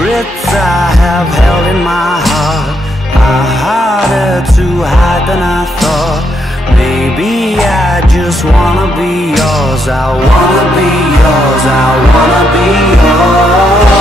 Secrets I have held in my heart are harder to hide than I thought. Maybe I just wanna be yours. I wanna be yours. I wanna be yours.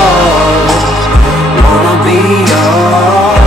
Wanna be yours.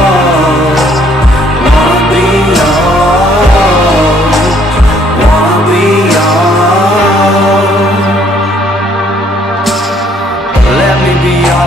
Wanna be yours. Wanna be yours. Let me be your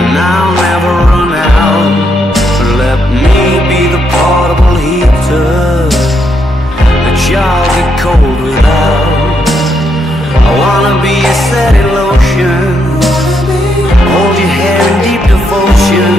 and I'll never run out. Let me be the portable heater that y'all get cold without. I wanna be a setting lotion, hold your in deep devotion,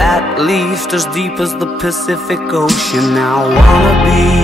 at least as deep as the Pacific Ocean. I wanna be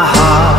my heart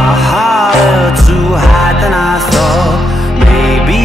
are harder to hide than I thought. Maybe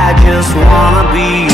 I just wanna be yours. Wanna be